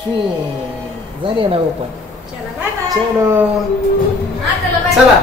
शी झाली ना ओपन. चला बाय बाय चलो.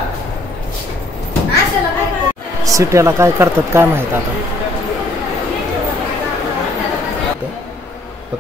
सिट्याला काय करतात काय माहीत आता?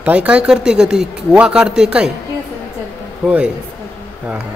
ताई काय करते ग ती? वा काढते काय? होय. हा हा.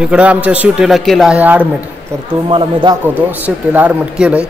इकडं आमच्या सुट्टीला केलं आहे ॲडमिट तर तुम्हाला मी दाखवतो. सुट्टीला ॲडमिट केलं आहे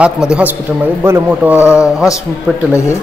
आतमध्ये हॉस्पिटलमध्ये भलं मोठं हॉस्पिटल आहे हे.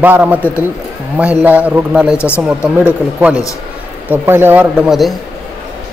बारामतीतील महिला रुग्णालयाच्या समोर मेडिकल कॉलेज. तर पहिल्या वॉर्डमध्ये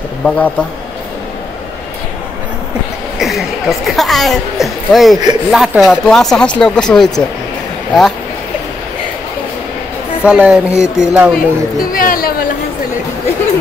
तर बघा आता. कस काय? होय लाट तू असं हसल्यावर कसं व्हायचं? आ? सलाईन हे ते लावलं हे ते.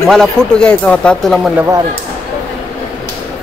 मला फोटो घ्यायचा होता तुला म्हणलं बार.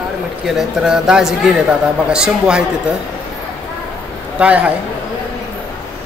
ॲडमिट केलंय तर दाजी गेलेत आता. बघा शंभू आहे तिथं. ताय आहे?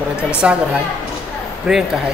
परत त्याला सागर आहे प्रियंका आहे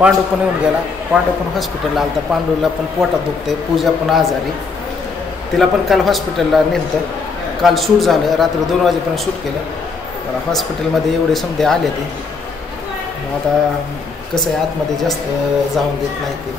पांडू पण येऊन गेला. पांडू पण हॉस्पिटलला आलता. पांडूला पण पोटात दुखते पूजा पण आजारी. तिला पण काल हॉस्पिटलला नेलतं. काल शूट झालं. रात्री दोन वाजेपर्यंत शूट केलं. तर हॉस्पिटलमध्ये एवढे समजे आले ते. मग आता कसं आहे आतमध्ये जास्त जाऊन देत नाही ते.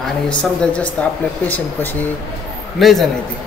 आणि समजा जास्त आपल्या पेशंटपाशी लय जण आहे ते.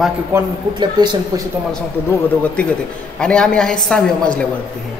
बाकी कोण कुठल्या पेशंटपाशी तुम्हाला सांगतो दोघं दोघं तिघं ते आणि आम्ही आहे सहाव्या मजल्यावरती हे.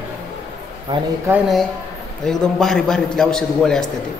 आणि काय नाही एकदम भारी भारीतले औषध गोळ्या असतात ते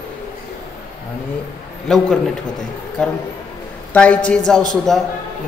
आणि लवकर नीट होत आहे. कारण ताईची जावसुद्धा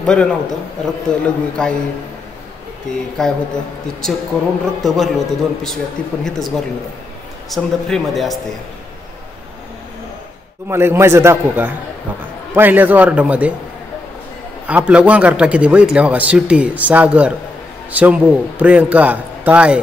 बरं नव्हतं. रक्त लघवी काय ते काय होतं ते चेक करून रक्त भरलं होतं दोन पिशव्या ती पण हिथंच भरलं होतं. समजा फ्रीमध्ये असते. तुम्हाला एक मजा दाखवू का? पहिल्याच ऑर्डरमध्ये आपला गोंगार टाकी बघितल्या बघा. सिटी सागर शंभू प्रियंका ताय.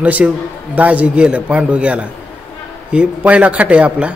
नशीब दाजी गेलं पांडू गेला. ही पहिला खाट आहे आपला.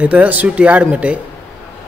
इथं सुटी ॲडमिट आहे.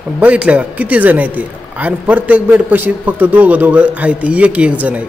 पण बघितलं का किती जण आहे ते? आणि प्रत्येक बेडपाशी फक्त दोघं दोघं आहे ते एक एक जण आहे.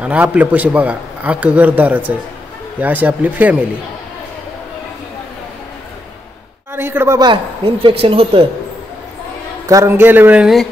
आणि आपले पैसे बघा अख्खं घरदारच आहे. ही अशी आपली फॅमिली आणि इकडं बाबा इन्फेक्शन होतं. कारण गेल्या वेळेने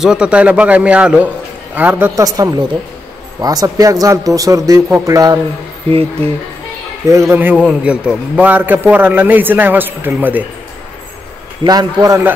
जोता ताईला बघा मी आलो अर्धा तास थांबलो होतो. असा पॅक झालतो सर्दी खोकला हे ते एकदम हे होऊन गेलतो. बारक्या पोरांना न्यायचं नाही हॉस्पिटलमध्ये. लहान पोरांना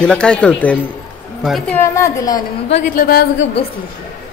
तिला काय कळतंय? मग बघितलं तर आज गप बसली.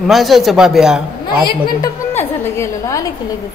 नाही जायचं बाब्या. आतमध्ये. झालं गेलेलं. आले की लगेच.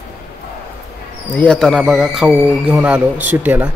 येताना बघा खाऊ घेऊन आलो सुट्याला.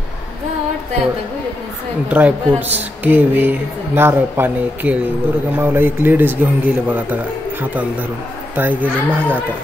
ड्रायफ्रुट्स केवी नारळ पाणी केळी. दुर्गा माऊला एक लेडीज घेऊन गेले बघा आता हाताला धरून. ताई गेली महाग आता.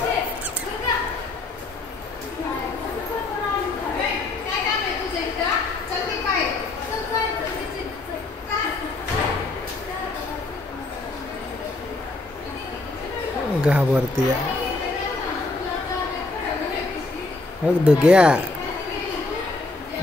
घाबरती अगदी घ्या.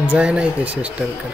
जाय नाही का सिस्टर का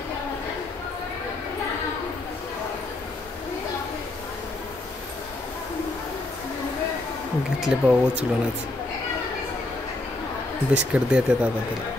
घेतले बाबा उचलूनच बिस्किट देतात आता त्याला.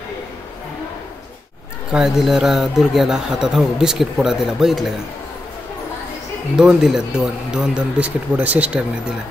काय दिलं रा दुर्ग्याला हातात? हो बिस्किट पुडा दिला. बघितलं का? दोन दिल्यात दोन. दोन दोन बिस्किट पुडा सिस्टरने दिला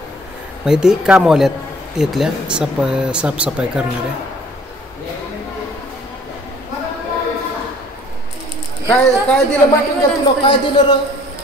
माहिती कामवाल्यात इथल्या साफ साफसफाई करणाऱ्या. काय काय दिलं बाटून घ्या तुला? काय दिलं र?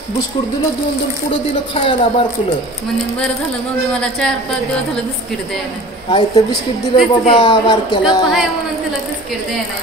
बिस्कुट दिलं दोन दोन पुढं दिलं खायला बारकुलं. म्हणून बरं झालं मम्मी मला चार पाच दिवस झालं बिस्किट द्यायला. काय तर बिस्किट दिलं बाबा बारक्याला आहे म्हणून तिला बिस्किट द्यायला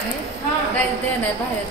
काय द्यायला बाहेर.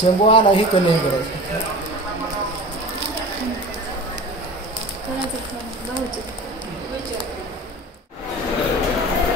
शंभू आला ही इकडे?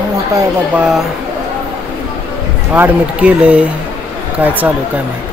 मोठा आहे बाबा. ॲडमिट केलंय. काय चालू आहे काय माहिती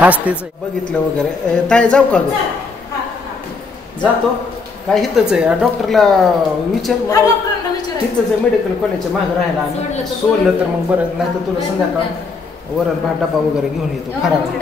हसतेच आहे. बघितलं वगैरे. ताई जाऊ का ग? जातो. काय हिथंच आहे? डॉक्टरला विचार मला. तिथंच आहे मेडिकल कॉलेजच्या मागे राहायला आम्ही. सोडलं तर मग बरं नाही तर तुला संध्याकाळ वरण भात डबा वगैरे घेऊन येतो. सोडतो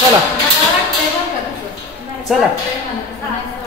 चला. चला.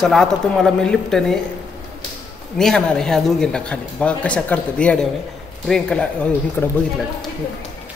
चला आता तुम्हाला मी लिफ्टने निहाणार आहे ह्या दोघींना खाली. बघा कशा करतात येड्याने प्रियंकाला हो, इकडं बघितलं.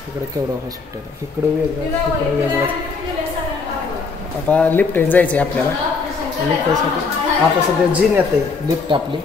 इकडं केवढं हॉस्पिटल इकडं वेगळं तिकडं वेगळं. आता लिफ्ट जायचं आहे आपल्याला. लिफ्टसाठी आता सध्या जिन येत आहे लिफ्ट आपली.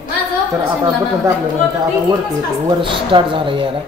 तर आता बटन दाबल्यानंतर आता वरती येते. वर स्टार्ट झाला यायला.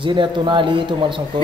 जिन्यातून आली तुम्हाला सांगतो.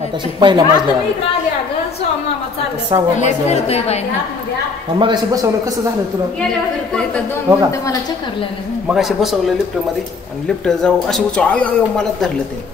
आता पहिला मजल्यावर आली. सहावा मग अशी बसवलं कसं झालं तुला? हो का? मला चक्कर लागले मग अशी बसवलं लिफ्टमध्ये आणि लिफ्ट जाऊ अशी उचू आयो आयो मला धरलं ते.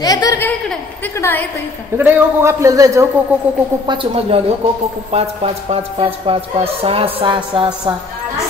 ए का इकडे तिकडं येतं इथं. इकडे आपल्याला जायचं. हो को को को को पाच मजले आले हो को को पाच पाच पाच पाच पाच पाच सहा सहा सहा सहा.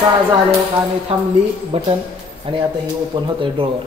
सहा झालं आणि थांबली बटन. आणि आता हे ओपन होतंय ड्रॉवर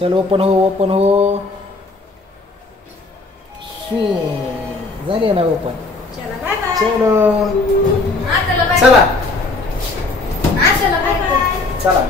चल ओपन हो ओपन हो. शी झाली ना ओपन चलो चला. आत्याला बाय बाय चला.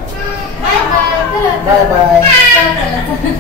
बाय बाय चला. बाय बाय चला.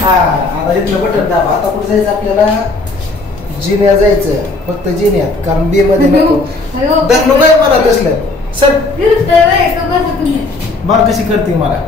हा आता इथलं बटन दाबा. आता कुठे जायचं आपल्याला? जिन्या जायचं. फक्त जिन्यात कारण बी मध्ये नको. धरलो काय मला तसलं? सर? मार कशी करते मला?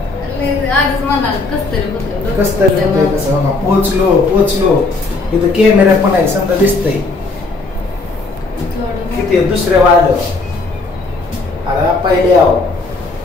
आधीच म्हणाल कस तरी होतं. कस तरी होतंय कसं बघा पोचलो पोचलो. इथं कॅमेरा पण आहे समजा दिसतंय. किती? दुसऱ्या वाजलं आता पहिले आहो.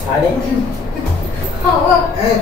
आणि? हो,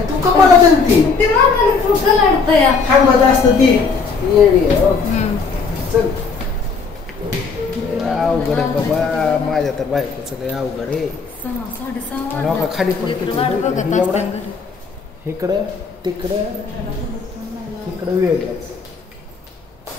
तू का मला ते. थांबत असतं ती. हो. चल. अवघड बाबा. माझ्या तर बायकोचं लय अवघड आहे. सहा, साडेसहा वाजले. खाली पण लेकरं किती वाट वेळ बघत. एवढा? घरी. इकडं तिकडं इकडं वेगळंच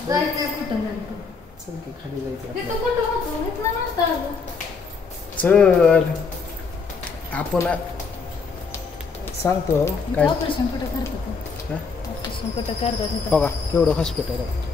जायचंय कुठं नेमकं? चल की खाली जायचं तिथं आपल्याला. कुठं होतं? इथलं नव्हतं अगं. चल आपण सांगतो काय ऑपरेशन कुठं करतात हा? ऑपरेशन कुठं करतात इथं? बघा केवढं हॉस्पिटल आहे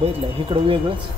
बघितलं इकडं वेगळंच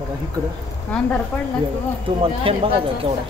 बघा इकडं अंधार पडला की. तुम्हाला फॅन बघा का केवढा.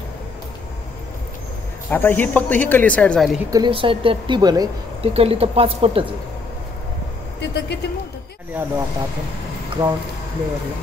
आता ही फक्त ही कली साईड झाली. ही कली साईड त्या टिबल आहे. ती कली तर पाच पटच आहे. तिथं किती मोठं खाली आलो आता आपण. ग्राउंड फ्लोअरला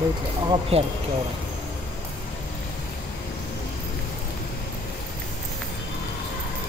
बघितलं. केवढा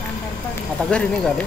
अंधार पडला. आता घरी निघाले.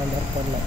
अंधार पडला.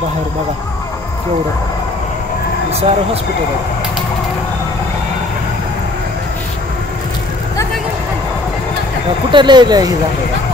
बाहेर बघा केवढं सारं हॉस्पिटल आहे. कुठे लय लय हे झालं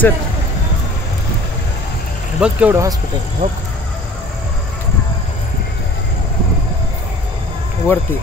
चल। बघ केवढं हॉस्पिटल हो वरती.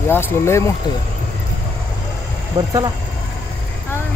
हे असलं लय मोठं आहे. बरं चला.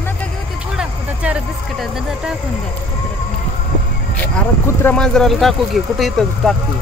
नका घेऊ ते पुढा. कुठं चार बिस्किट टाकून द्या. कुत्र्यात. अरे कुत्र्या मांजराला टाकू की? कुठे इथं टाकते?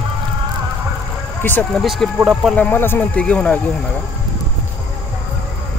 खिशातनं बिस्किट पुडा पडला मलाच म्हणते घेऊ नका घेऊ नका.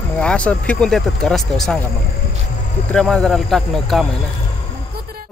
मग असं फेकून देतात का रस्त्यावर? सांगा मला. कुत्र्या मांजराला टाकणं काम आहे ना?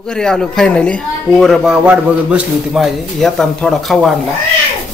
घरी आलो फायनली वर बा वाट बघत बसली होती माझी. येताना थोडा खाऊ आणला.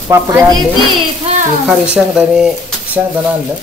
पापडे आणले. हे खारी शेंगदाणे शेंगदाणा आणलं.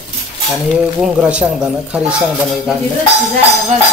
आणि हे गुंगरा शेंगदाणा खारी शेंगदाणा एक आणलं.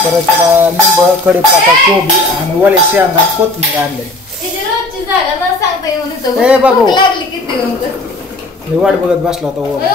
परत त्याला लिंब कढीपाता कोबी आणि वले शेंगा कोथमीर आणले ए, बाबू. हे वाट बघत बसला होता.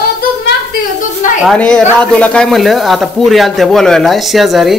आणि राधूला काय म्हणलं आता पुरी आलत्या बोलवायला शेजारी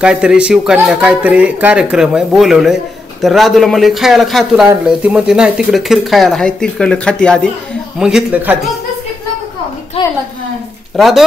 काहीतरी शिवकन्या काहीतरी कार्यक्रम आहे बोलवलंय. तर राधूला म्हणलं खायला खा तुला आणलंय. ती म्हणते नाही तिकडे खीर खायला आहे तिकडलं खाती आधी. मग घेतलं खाती. बिस्किट नको खाऊ मी खायला खा राधू!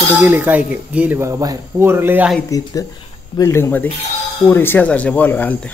कुठं गेले काय गे गेले बघा बाहेर. पोर लय आहे ते इथं बिल्डिंगमध्ये. पोरी शेजारच्या बोलवाय आलत्या